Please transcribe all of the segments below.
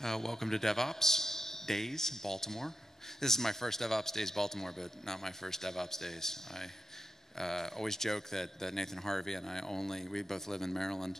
Uh, welcome to DevOps Days, Baltimore. This is my first DevOps Days Baltimore, but not my first DevOps Days. I uh, always joke that, that Nathan Harvey and I only, we both live in Maryland,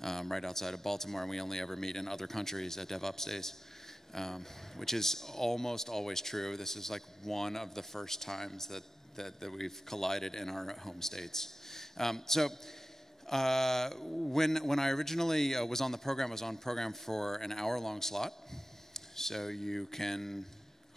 um, right outside of Baltimore, and we only ever meet in other countries at DevOps Days, um, which is almost always true. This is like one of the first times that, that, that we've collided in our home states. Um, so, uh, when, when I originally uh, was on the program, I was on program for an hour long slot. So you can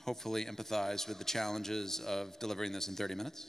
hopefully empathize with the challenges of delivering this in 30 minutes.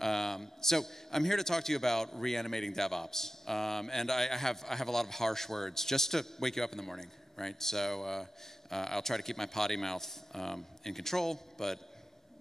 Um, so I'm here to talk to you about reanimating DevOps. Um, and I, I, have, I have a lot of harsh words just to wake you up in the morning, right? So uh, uh I'll try to keep my potty mouth um, in control, but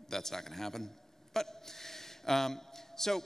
that's not going to happen. But um, so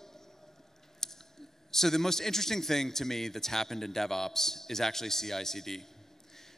so the most interesting thing to me that's happened in DevOps is actually CI/CD.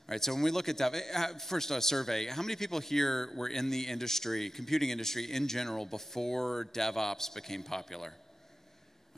Right, so when we look at Dev, uh, first a survey, how many people here were in the industry, computing industry in general, before DevOps became popular?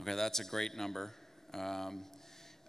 Okay, that's a great number. Um,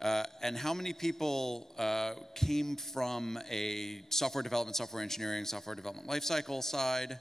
uh, and how many people uh, came from a software development, software engineering, software development lifecycle side?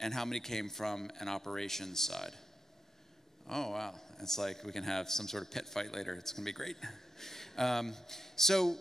And how many came from an operations side? Oh, wow. It's like we can have some sort of pit fight later. It's going to be great. Um, so,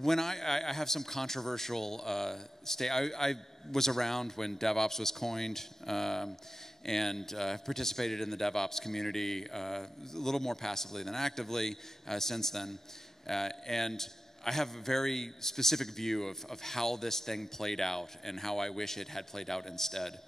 when I, I, have some controversial uh, state, I, I, was around when DevOps was coined um, and uh, participated in the DevOps community uh, a little more passively than actively uh, since then. Uh, and I have a very specific view of, of how this thing played out and how I wish it had played out instead.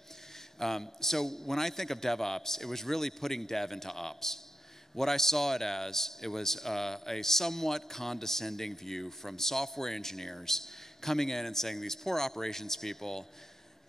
Um, so when I think of DevOps, it was really putting dev into ops. What I saw it as, it was uh, a somewhat condescending view from software engineers coming in and saying, these poor operations people,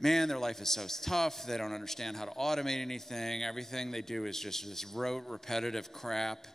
man, their life is so tough. They don't understand how to automate anything. Everything they do is just this rote, repetitive crap.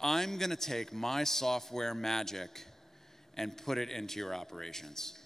I'm going to take my software magic and put it into your operations.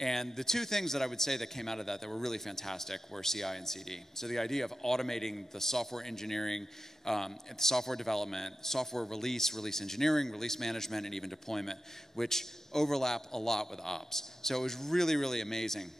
And the two things that I would say that came out of that that were really fantastic were CI and CD. So the idea of automating the software engineering, um, software development, software release, release engineering, release management, and even deployment, which overlap a lot with ops. So it was really, really amazing.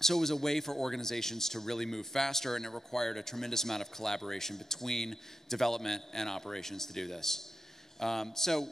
So it was a way for organizations to really move faster, and it required a tremendous amount of collaboration between development and operations to do this. Um, so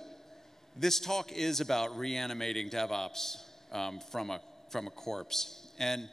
this talk is about reanimating DevOps um, from, a, from a corpse. And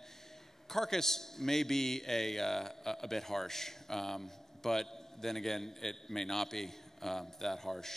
carcass may be a, uh, a bit harsh, um, but then again, it may not be um, that harsh.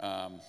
Um,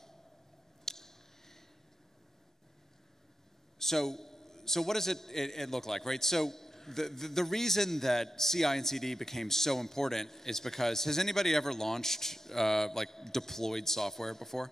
so, so what does it, it, it, look like, right? So the, the, the, reason that CI and CD became so important is because, has anybody ever launched, uh, like deployed software before?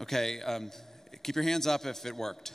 Okay, um, Keep your hands up if it worked.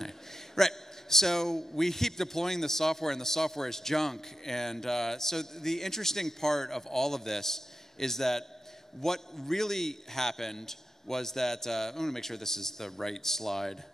Right. right. So we keep deploying the software, and the software is junk. And uh, so the interesting part of all of this is that what really happened was that uh, I want to make sure this is the right slide.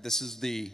This is the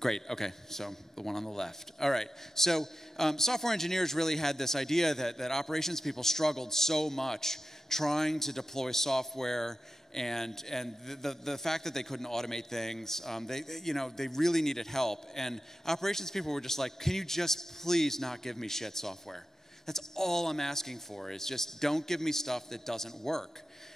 great. Okay, so the one on the left. All right. So um, software engineers really had this idea that that operations people struggled so much trying to deploy software and and the, the, the, fact that they couldn't automate things um, they you know they really needed help. And operations people were just like can you just please not give me shit software? That's all i'm asking for is just don't give me stuff that doesn't work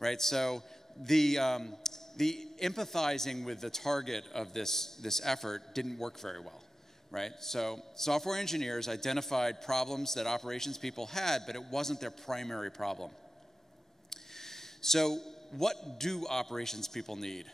right? So the um, the empathizing with the target of this this effort didn't work very well right? So software engineers identified problems that operations people had but it wasn't their primary problem. So what do operations people need?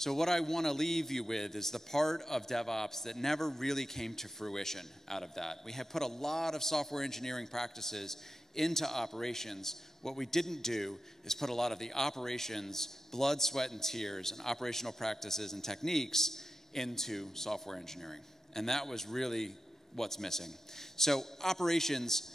So, what I want to leave you with is the part of DevOps that never really came to fruition out of that. We have put a lot of software engineering practices into operations. What we didn't do is put a lot of the operations, blood, sweat, and tears, and operational practices and techniques into software engineering. And that was really what's missing. So, operations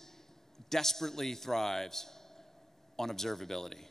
desperately thrives on observability,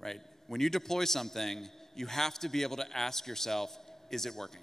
right? When you deploy something, you have to be able to ask yourself, is it working?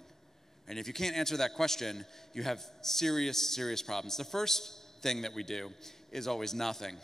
And if you can't answer that question, you have serious, serious problems. The first thing that we do is always nothing,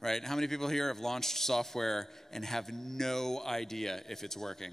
right? How many people here have launched software and have no idea if it's working?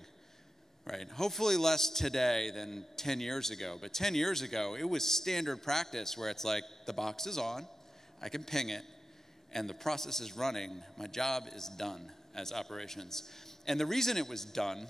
Right? Hopefully less today than 10 years ago, but 10 years ago, it was standard practice where it's like the box is on, I can ping it, and the process is running. My job is done as operations. And the reason it was done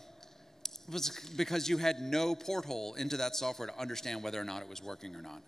was because you had no porthole into that software to understand whether or not it was working or not.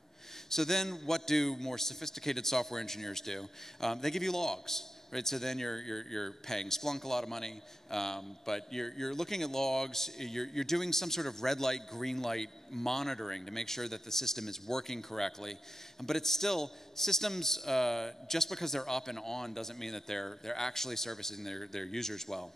So then, what do more sophisticated software engineers do? Um, they give you logs. Right, so then you're, you're, you're paying Splunk a lot of money, um, but you're, you're looking at logs, you're, you're doing some sort of red light, green light monitoring to make sure that the system is working correctly. But it's still, systems, uh, just because they're up and on doesn't mean that they're, they're actually servicing their, their users well.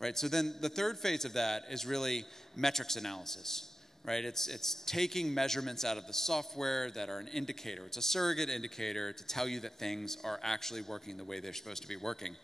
Right, so then the third phase of that is really metrics analysis right? It's, it's taking measurements out of the software that are an indicator. It's a surrogate indicator to tell you that things are actually working the way they're supposed to be working.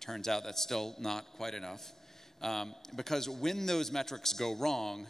Turns out that's still not quite enough. Um, because when those metrics go wrong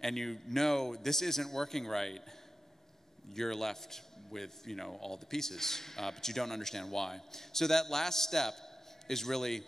and you know this isn't working right, you're left with you know all the pieces, uh, but you don't understand why. So that last step is really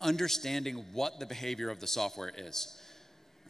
understanding what the behavior of the software is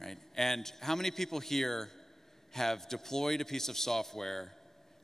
right? And how many people here have deployed a piece of software,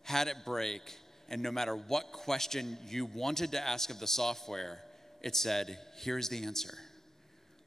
had it break, and no matter what question you wanted to ask of the software, it said, here's the answer.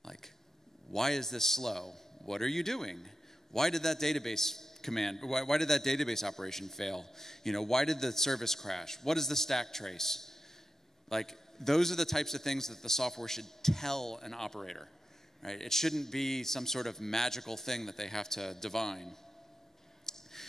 Like, why is this slow? What are you doing? Why did that database command, why, why did that database operation fail? You know, why did the service crash? What is the stack trace? Like, those are the types of things that the software should tell an operator right? It shouldn't be some sort of magical thing that they have to divine.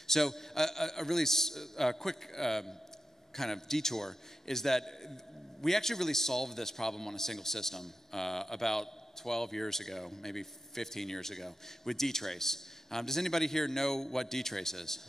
So, a, a really quick um, kind of detour is that we actually really solved this problem on a single system uh, about 12 years ago, maybe 15 years ago, with dtrace. Um, does anybody here know what dtrace is?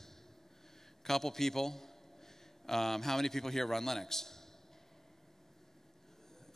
A couple people. Um, how many people here run Linux?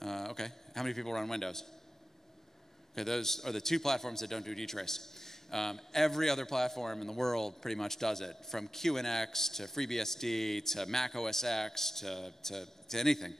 Uh, okay. How many people run Windows? Okay, those are the two platforms that don't do dtrace. Um, every other platform in the world pretty much does it, from QNX to FreeBSD to Mac OS X to, to, to anything.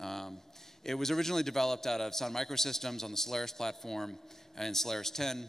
Um, it was originally developed out of Sun Microsystems on the Solaris platform in Solaris 10.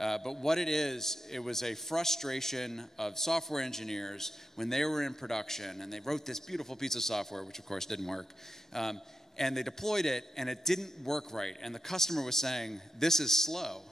Uh, but what it is, it was a frustration of software engineers when they were in production and they wrote this beautiful piece of software, which of course didn't work. Um, and they deployed it and it didn't work right. And the customer was saying this is slow.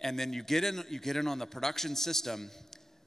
And then you get in you get in on the production system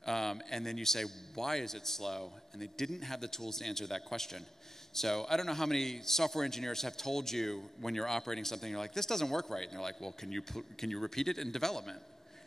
um, and then you say why is it slow? And they didn't have the tools to answer that question. So i don't know how many software engineers have told you when you're operating something you're like this doesn't work right. And they're like well can you can you repeat it in development?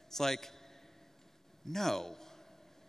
It's like no.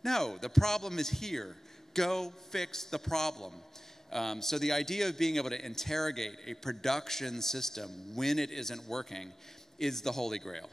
No the problem is here. Go fix the problem um, so the idea of being able to interrogate a production system when it isn't working is the holy grail,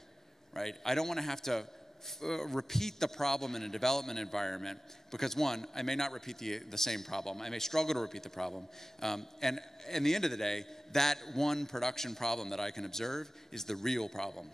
right? I don't want to have to f- uh, repeat the problem in a development environment because one, I may not repeat the, the same problem. I may struggle to repeat the problem. Um, and in the end of the day, that one production problem that I can observe is the real problem.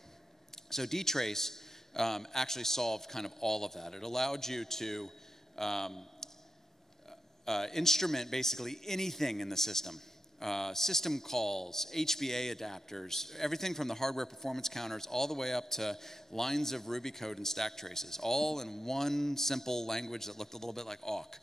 So dtrace um, actually solved kind of all of that. It allowed you to um, uh, instrument basically anything in the system. Uh, system calls, HBA adapters, everything from the hardware performance counters all the way up to lines of Ruby code and stack traces, all in one simple language that looked a little bit like awk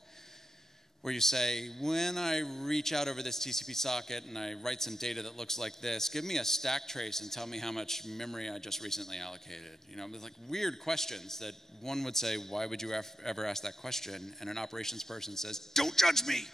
where you say, when I reach out over this TCP socket and I write some data that looks like this, give me a stack trace and tell me how much memory I just recently allocated. You know, like weird questions that one would say, why would you ever ask that question? And an operations person says, don't judge me,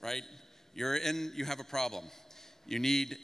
right? You're in, you have a problem. You need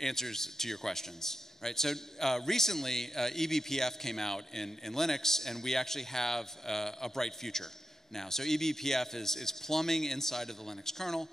answers to your questions, right? So uh, recently, uh, eBPF came out in, in Linux, and we actually have uh, a bright future now. So eBPF is, is plumbing inside of the Linux kernel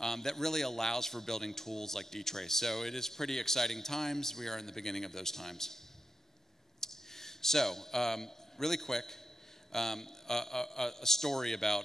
um, that really allows for building tools like dtrace. So it is pretty exciting times. We are in the beginning of those times. So um, really quick, um, a, a, a, story about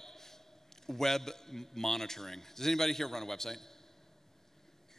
web monitoring. Does anybody here run a website?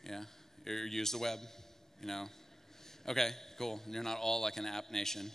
Yeah, or use the web, you know? Okay, cool. You're not all like an app nation.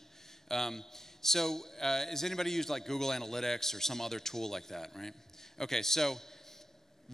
Um, so, uh, has anybody used like Google Analytics or some other tool like that, right? Okay, so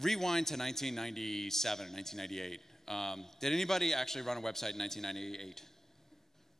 rewind to 1997, 1998. Um, did anybody actually run a website in 1998?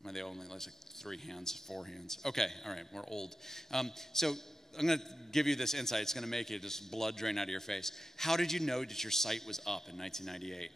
Am I the only? Like three hands, four hands. Okay, all right, we're old. Um, so I'm going to give you this insight. It's going to make you just blood drain out of your face. How did you know that your site was up in 1998?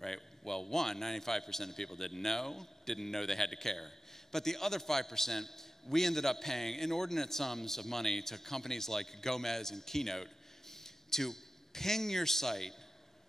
Right? Well, one, 95% of people didn't know, didn't know they had to care. But the other 5%, we ended up paying inordinate sums of money to companies like Gomez and Keynote to ping your site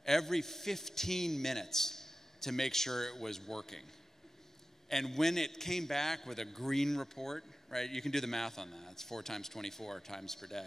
every 15 minutes to make sure it was working. And when it came back with a green report, right, you can do the math on that. It's four times 24 times per day.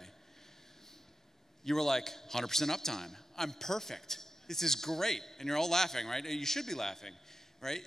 You were like, 100% uptime. I'm perfect. This is great. And you're all laughing, right? You should be laughing, right?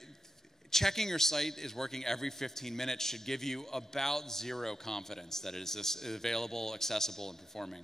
Checking your site is working every 15 minutes should give you about zero confidence that it is available, accessible, and performing.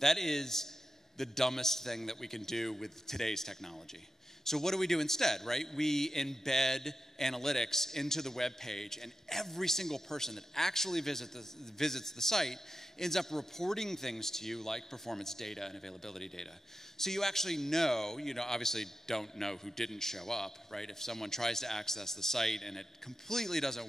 That is the dumbest thing that we can do with today's technology. So what do we do instead, right? We embed analytics into the web page, and every single person that actually visit the, visits the site ends up reporting things to you like performance data and availability data. So you actually know, you know, obviously don't know who didn't show up, right? If someone tries to access the site and it completely doesn't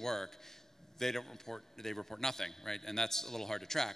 work, they don't report, they report nothing, right? And that's a little hard to track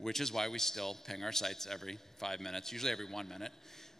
which is why we still ping our sites every five minutes, usually every one minute.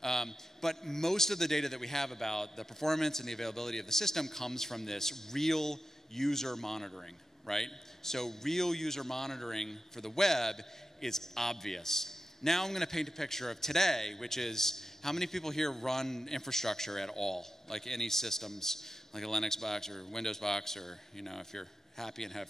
Um, but most of the data that we have about the performance and the availability of the system comes from this real user monitoring, right? So, real user monitoring for the web is obvious. Now, I'm going to paint a picture of today, which is how many people here run infrastructure at all, like any systems, like a Linux box or Windows box, or you know, if you're happy and have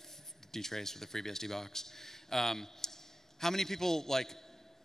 dtrace with a FreeBSD box. Um, how many people like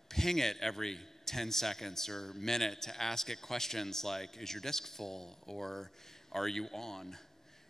ping it every 10 seconds or minute to ask it questions like, is your disk full or are you on?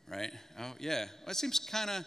Right? Oh, yeah. Well, it seems kind of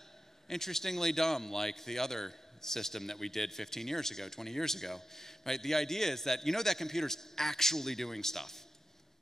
interestingly dumb like the other system that we did 15 years ago, 20 years ago. Right? The idea is that you know that computer's actually doing stuff.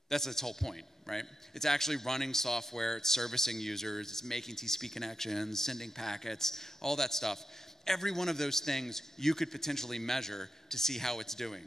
That's its whole point, right? It's actually running software, it's servicing users, it's making TCP connections, sending packets, all that stuff every one of those things you could potentially measure to see how it's doing.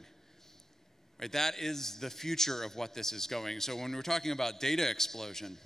Right? That is the future of what this is going. So when we're talking about data explosion,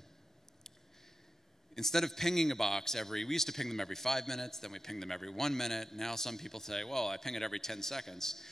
instead of pinging a box every, we used to ping them every five minutes, then we ping them every one minute. Now some people say, well, I ping it every 10 seconds.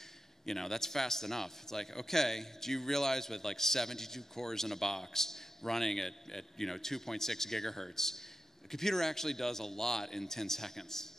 You know, that's fast enough. It's like, okay, do you realize with like 72 cores in a box running at, at you know, 2.6 gigahertz, a computer actually does a lot in 10 seconds.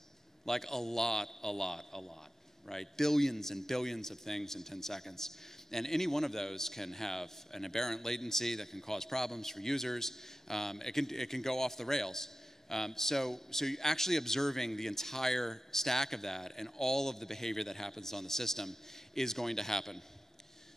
Like a lot, a lot, a lot, right? Billions and billions of things in 10 seconds. And any one of those can have an aberrant latency that can cause problems for users. Um, it, can, it can go off the rails. Um, so, so actually observing the entire stack of that and all of the behavior that happens on the system is going to happen.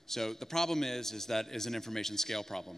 So the problem is, is that is an information scale problem,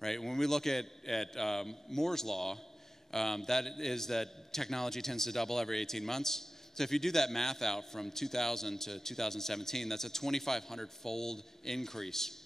right? When we look at, at um, Moore's law, um, that is that technology tends to double every 18 months. So if you do that math out from 2000 to 2017, that's a 2,500 fold increase,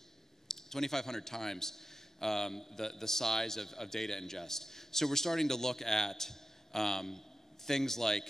2,500 times um, the, the size of, of data ingest. So we're starting to look at um, things like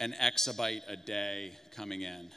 an exabyte a day coming in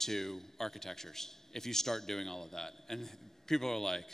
to architectures if you start doing all of that. And people are like,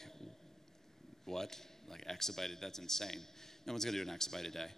what? Like exabyte, that's insane. No one's going to do an exabyte a day.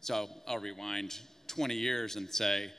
So I'll rewind 20 years and say,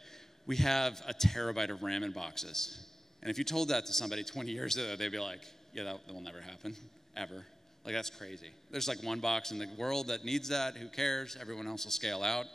we have a terabyte of RAM in boxes. And if you told that to somebody 20 years ago, they'd be like, yeah, that, that will never happen, ever. Like, that's crazy. There's like one box in the world that needs that. Who cares? Everyone else will scale out.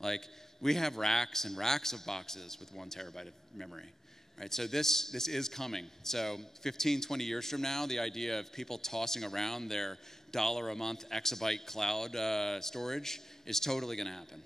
Like, we have racks and racks of boxes with one terabyte of memory. Right, so this, this is coming. So 15, 20 years from now, the idea of people tossing around their dollar a month exabyte cloud uh, storage is totally going to happen,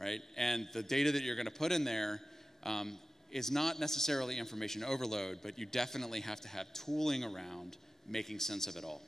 right? And the data that you're going to put in there um, is not necessarily information overload, but you definitely have to have tooling around making sense of it all.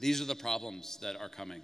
These are the problems that are coming.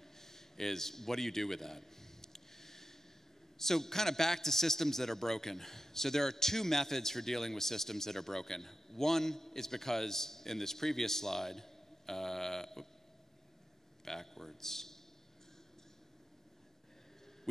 Is what do you do with that? So, kind of back to systems that are broken. So, there are two methods for dealing with systems that are broken. One is because in this previous slide, uh, backwards.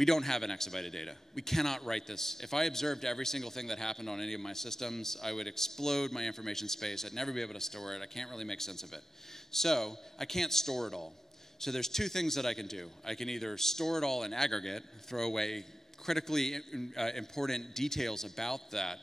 We don't have an exabyte of data. We cannot write this. If I observed every single thing that happened on any of my systems, I would explode my information space. I'd never be able to store it. I can't really make sense of it. So I can't store it all. So there's two things that I can do. I can either store it all in aggregate, throw away critically uh, important details about that,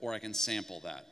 or I can sample that.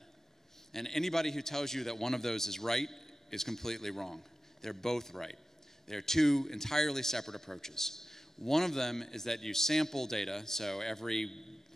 And anybody who tells you that one of those is right is completely wrong. They're both right. They're two entirely separate approaches. One of them is that you sample data, so every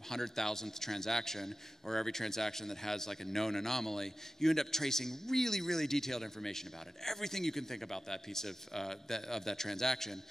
100,000th transaction or every transaction that has like a known anomaly, you end up tracing really, really detailed information about it. Everything you can think about that piece of, uh, that, of that transaction.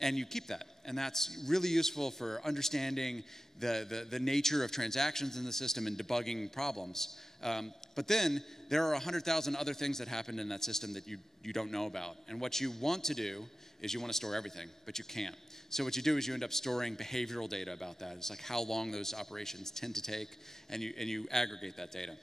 And you keep that. And that's really useful for understanding the, the, the nature of transactions in the system and debugging problems. Um, but then there are 100,000 other things that happened in that system that you, you don't know about. And what you want to do is you want to store everything, but you can't. So what you do is you end up storing behavioral data about that. It's like how long those operations tend to take, and you, and you aggregate that data.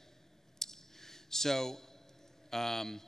So um,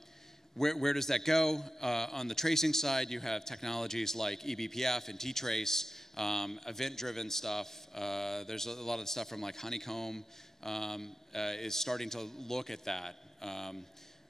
where, where, does that go? Uh, on the tracing side, you have technologies like eBPF and dtrace, um, event-driven stuff. Uh, there's a lot of stuff from like Honeycomb um, uh, is starting to look at that. Um,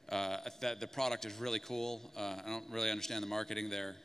uh, that the product is really cool. Uh, I don't really understand the marketing there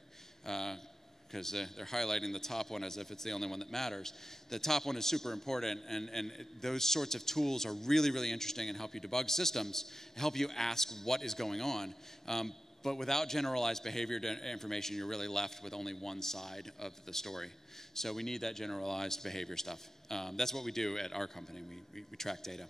because uh, they're highlighting the top one as if it's the only one that matters. The top one is super important, and, and those sorts of tools are really, really interesting and help you debug systems, help you ask what is going on. Um, but without generalized behavior information, you're really left with only one side of the story. So we need that generalized behavior stuff. Um, that's what we do at our company. We, we, we track data.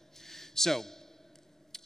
So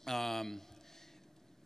um,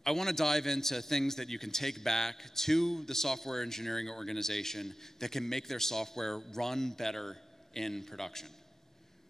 I want to dive into things that you can take back to the software engineering organization that can make their software run better in production.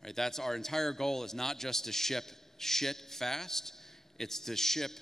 Right? That's our entire goal is not just to ship shit fast, it's to ship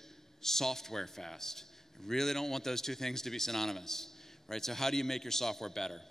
software fast. I really don't want those two things to be synonymous. Right? So how do you make your software better?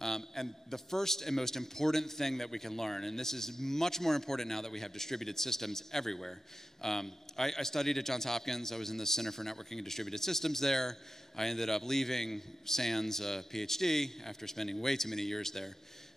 Um, and the first and most important thing that we can learn, and this is much more important now that we have distributed systems everywhere. Um, I, I, studied at Johns Hopkins. I was in the Center for Networking and Distributed Systems there. I ended up leaving sans a PhD after spending way too many years there.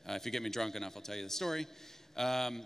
Uh, if you get me drunk enough, I'll tell you the story. Um,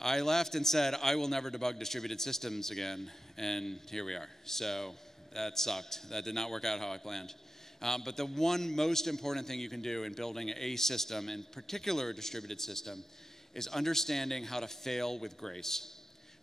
I left and said, I will never debug distributed systems again. And here we are. So that sucked. That did not work out how I planned. Um, but the one most important thing you can do in building a system, in particular a distributed system, is understanding how to fail with grace.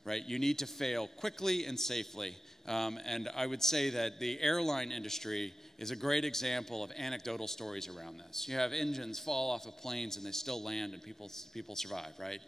Right? You need to fail quickly and safely. Um, and I would say that the airline industry is a great example of anecdotal stories around this. You have engines fall off of planes and they still land and people, people survive, right?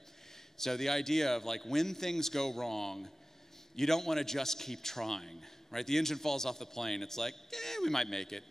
So the idea of like when things go wrong, you don't want to just keep trying, right? The engine falls off the plane. It's like, eh, we might make it.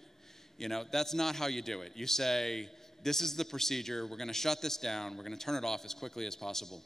You know, that's not how you do it. You say, this is the procedure, we're going to shut this down, we're going to turn it off as quickly as possible.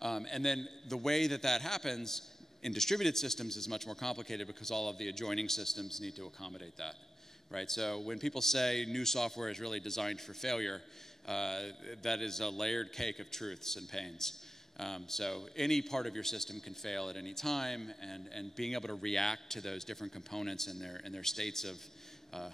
Um, and then the way that that happens in distributed systems is much more complicated because all of the adjoining systems need to accommodate that, right? So when people say new software is really designed for failure, uh, that is a layered cake of truths and pains. Um, so any part of your system can fail at any time, and, and being able to react to those different components and their, and their states of uh,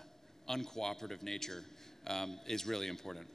uncooperative nature um, is really important.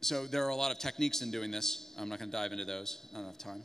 So there are a lot of techniques in doing this. I'm not going to dive into those, not enough time.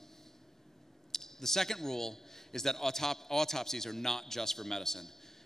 The second rule is that autop- autopsies are not just for medicine.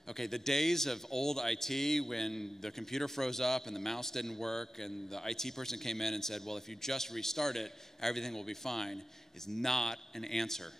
Okay, the days of old IT when the computer froze up and the mouse didn't work and the IT person came in and said, well, if you just restart it, everything will be fine, is not an answer.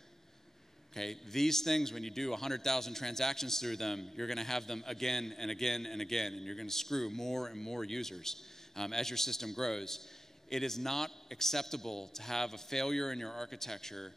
Okay, these things, when you do 100,000 transactions through them, you're going to have them again and again and again, and you're going to screw more and more users um, as your system grows. It is not acceptable to have a failure in your architecture,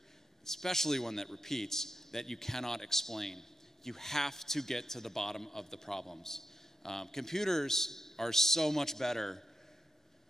especially one that repeats, that you cannot explain. You have to get to the bottom of the problems. Um, computers are so much better.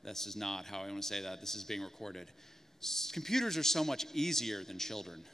This is not how I want to say that. This is being recorded. S- computers are so much easier than children.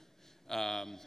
Um,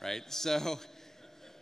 right? So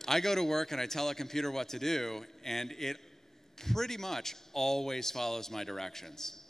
I go to work and I tell a computer what to do, and it pretty much always follows my directions.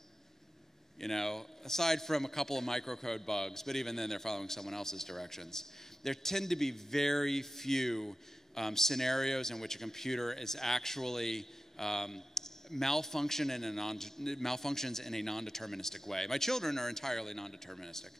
You know, aside from a couple of microcode bugs, but even then they're following someone else's directions. There tend to be very few um, scenarios in which a computer is actually um, malfunction in a non, malfunctions in a non-deterministic way. My children are entirely non-deterministic.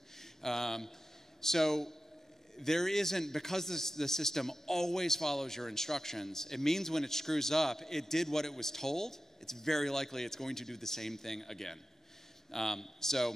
Um, so there isn't, because this, the system always follows your instructions, it means when it screws up, it did what it was told. It's very likely it's going to do the same thing again. Um, so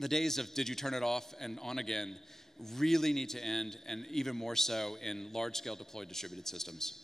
the days of did you turn it off and on again really need to end, and even more so in large scale deployed distributed systems.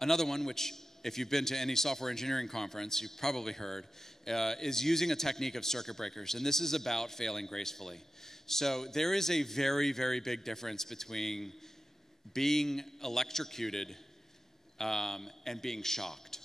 Another one, which if you've been to any software engineering conference, you've probably heard, uh, is using a technique of circuit breakers. And this is about failing gracefully. So there is a very, very big difference between being electrocuted um, and being shocked,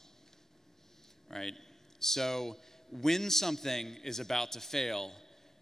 right? So when something is about to fail,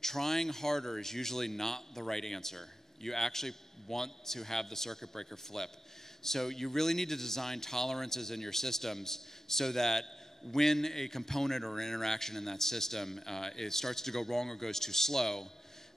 trying harder is usually not the right answer. You actually want to have the circuit breaker flip. So you really need to design tolerances in your systems so that when a component or an interaction in that system uh, it starts to go wrong or goes too slow,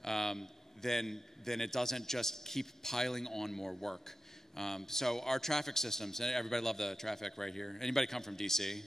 um, then, then it doesn't just keep piling on more work. Um, so our traffic systems, and everybody love the traffic right here. Anybody come from DC?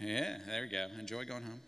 Yeah, there you go. Enjoy going home.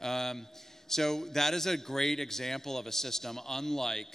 Um, so that is a great example of a system unlike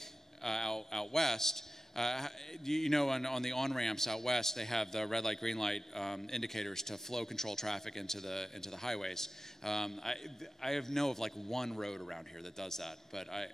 uh, out, out west uh, you know, on, on the on ramps out west, they have the red light, green light um, indicators to flow control traffic into the into the highways. Um, I I have know of like one road around here that does that, but I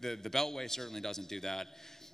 the the Beltway certainly doesn't do that.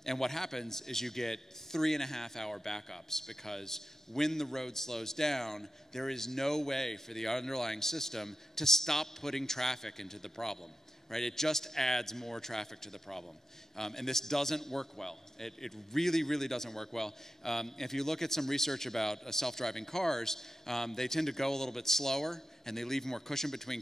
And what happens is you get three and a half hour backups because when the road slows down, there is no way for the underlying system to stop putting traffic into the problem right? It just adds more traffic to the problem. Um, and this doesn't work well. It, it really, really doesn't work well. Um, if you look at some research about uh, self driving cars, um, they tend to go a little bit slower and they leave more cushion between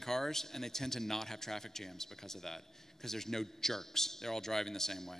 cars and they tend to not have traffic jams because of that, because there's no jerks. They're all driving the same way.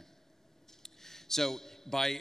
So by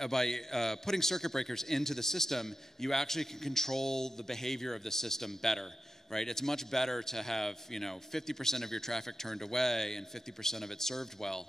uh, by uh, putting circuit breakers into the system, you actually can control the behavior of the system better right? It's much better to have, you know, 50% of your traffic turned away and 50% of it served well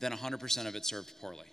than 100% of it served poorly,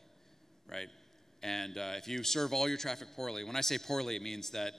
right? And uh, if you serve all your traffic poorly, when I say poorly, it means that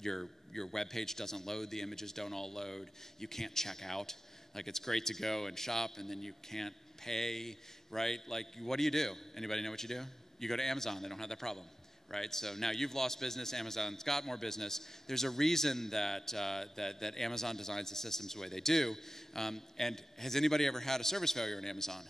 your your web page doesn't load, the images don't all load, you can't check out. Like it's great to go and shop, and then you can't pay, right? Like what do you do? Anybody know what you do? You go to Amazon. They don't have that problem right? So now you've lost business, Amazon's got more business. There's a reason that, uh, that, that Amazon designs the systems the way they do. Um, and has anybody ever had a service failure in Amazon?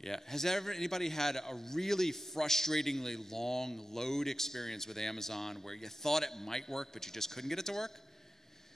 Yeah. Has ever anybody had a really frustratingly long load experience with Amazon where you thought it might work, but you just couldn't get it to work?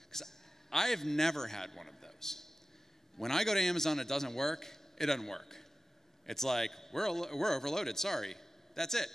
Because I have never had one of those. When I go to Amazon, it doesn't work. It doesn't work. It's like we're we're overloaded. Sorry. That's it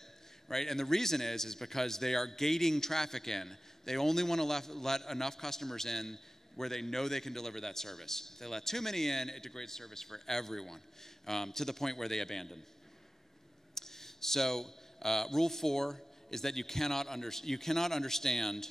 right? And the reason is is because they are gating traffic in. They only want to let, let enough customers in where they know they can deliver that service. If they let too many in, it degrades service for everyone um, to the point where they abandon. So, uh, rule four is that you cannot, under, you cannot understand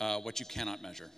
uh, what you cannot measure.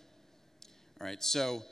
All right, so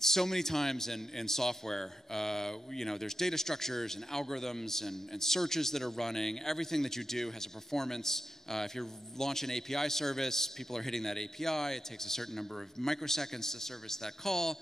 so many times in, in software, uh, you know, there's data structures and algorithms and, and, searches that are running. Everything that you do has a performance. Uh, if you launch an API service, people are hitting that API. It takes a certain number of microseconds to service that call.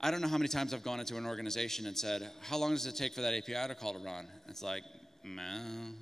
I don't know how many times I've gone into an organization and said, how long does it take for that API to call to run? It's like, man,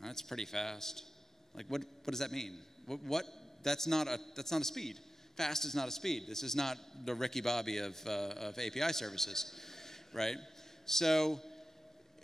that's pretty fast. Like, what, what does that mean? What, what, that's, not a, that's not a speed. Fast is not a speed. This is not the Ricky Bobby of, uh, of API services, right? So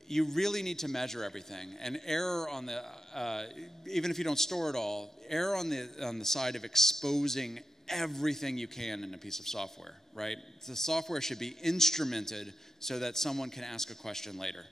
you really need to measure everything. And error on the, uh, even if you don't store it all, error on the, on the side of exposing everything you can in a piece of software, right? The software should be instrumented so that someone can ask a question later.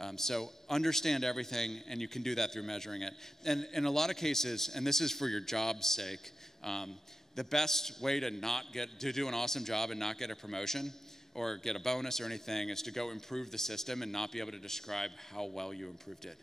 Um, so understand everything, and you can do that through measuring it. And in a lot of cases, and this is for your job's sake, um, the best way to not get to do an awesome job and not get a promotion or get a bonus or anything is to go improve the system and not be able to describe how well you improved it.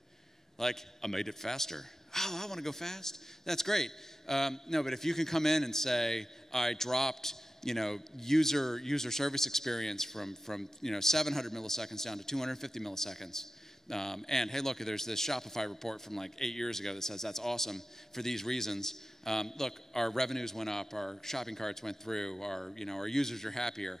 Like, I made it faster. Oh, I want to go fast. That's great. Um, no, but if you can come in and say, I dropped, you know, user user service experience from from you know 700 milliseconds down to 250 milliseconds, Um, and hey, look, there's this Shopify report from like eight years ago that says that's awesome for these reasons. Um, look, our revenues went up, our shopping carts went through, our you know our users are happier.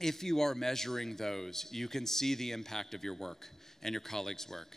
If you are measuring those, you can see the impact of your work and your colleagues' work.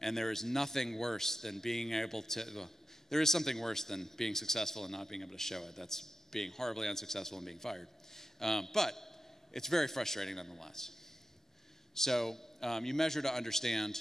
And there is nothing worse than being able to. Well, there is something worse than being successful and not being able to show it. That's being horribly unsuccessful and being fired. Um, but it's very frustrating nonetheless. So um, you measure to understand.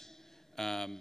Um,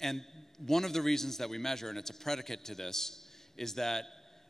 and one of the reasons that we measure, and it's a predicate to this, is that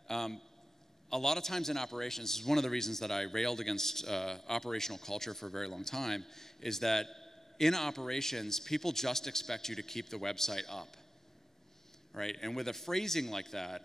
um, a lot of times in operations, this is one of the reasons that I railed against uh, operational culture for a very long time, is that in operations, people just expect you to keep the website up, right? And with a phrasing like that,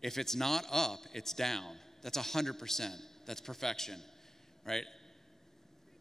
if it's not up, it's down. That's 100%. That's perfection, right?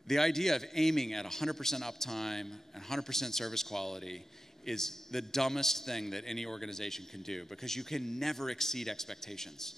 The idea of aiming at 100% uptime and 100% service quality is the dumbest thing that any organization can do because you can never exceed expectations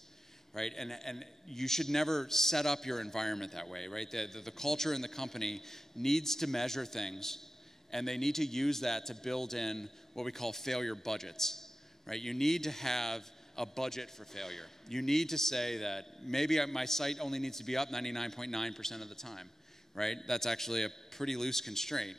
right? And, and you should never set up your environment that way right? The, the, the culture in the company needs to measure things and they need to use that to build in what we call failure budgets right? You need to have a budget for failure. You need to say that maybe my site only needs to be up 99.9% of the time right that's actually a pretty loose constraint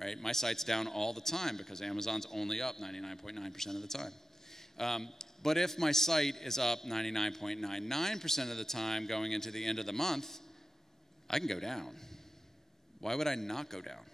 right? My site's down all the time because Amazon's only up 99.9% of the time. Um, but if my site is up 99.99% of the time going into the end of the month, I can go down. Why would I not go down?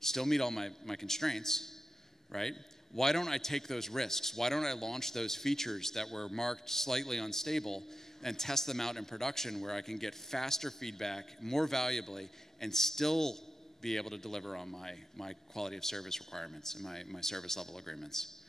Still meet all my, my constraints, right? Why don't I take those risks? Why don't I launch those features that were marked slightly unstable and test them out in production where I can get faster feedback more valuably and still be able to deliver on my, my quality of service requirements and my, my service level agreements.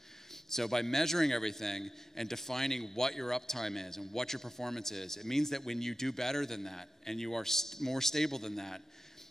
So, by measuring everything and defining what your uptime is and what your performance is, it means that when you do better than that and you are st- more stable than that,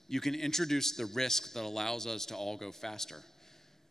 you can introduce the risk that allows us to all go faster,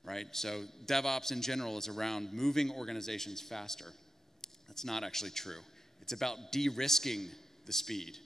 right? So, DevOps in general is around moving organizations faster. That's not actually true. It's about de risking the speed.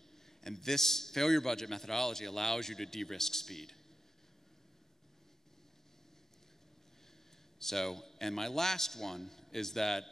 And this failure budget methodology allows you to de risk speed. So, and my last one is that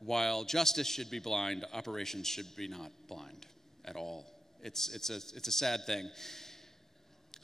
while justice should be blind, operations should be not blind at all. It's, it's, a, it's a sad thing.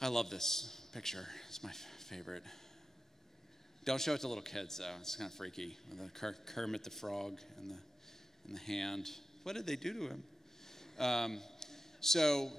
I love this picture, it's my favorite. Don't show it to little kids, though. It's kind of freaky. The Kermit the Frog in the, in the hand. What did they do to him? Um, so,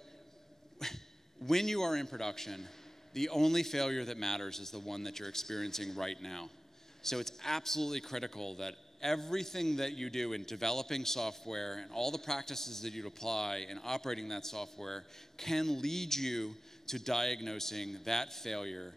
when you are in production, the only failure that matters is the one that you're experiencing right now. So it's absolutely critical that everything that you do in developing software and all the practices that you apply in operating that software can lead you to diagnosing that failure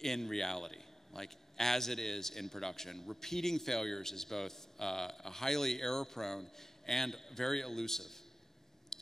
in reality, like as it is in production. Repeating failures is both uh, highly error prone and very elusive.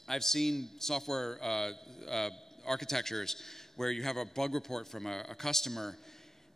I've seen software uh, uh, architectures where you have a bug report from a, a customer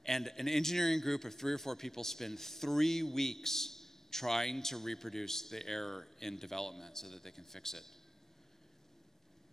and an engineering group of three or four people spend three weeks trying to reproduce the error in development so that they can fix it.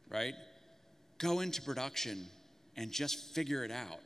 Right? Go into production and just figure it out.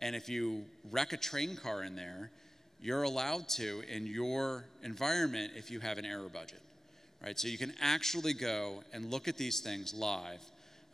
And if you wreck a train car in there, you're allowed to in your environment if you have an error budget. Right? So you can actually go and look at these things live.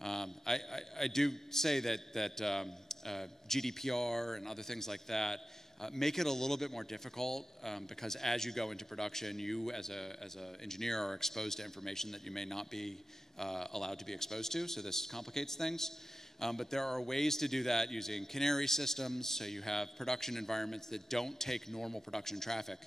Um, I, I, I, do say that, that um, uh, GDPR and other things like that uh, make it a little bit more difficult um, because as you go into production, you as a as an engineer are exposed to information that you may not be uh, allowed to be exposed to. So this complicates things. Um, but there are ways to do that using canary systems. So you have production environments that don't take normal production traffic,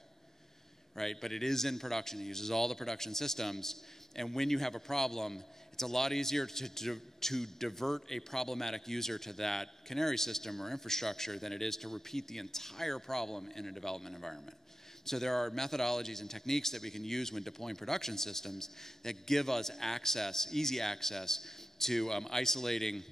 right? But it is in production. It uses all the production systems. And when you have a problem, it's a lot easier to, to, to, divert a problematic user to that canary system or infrastructure than it is to repeat the entire problem in a development environment. So there are methodologies and techniques that we can use when deploying production systems that give us access, easy access, to um, isolating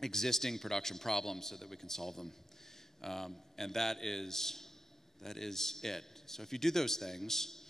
existing production problems so that we can solve them. Um, and that is, that is it. So if you do those things,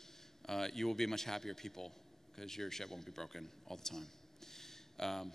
uh, you will be much happier people because your shit won't be broken all the time. Um,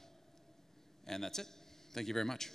and that's it. Thank you very much.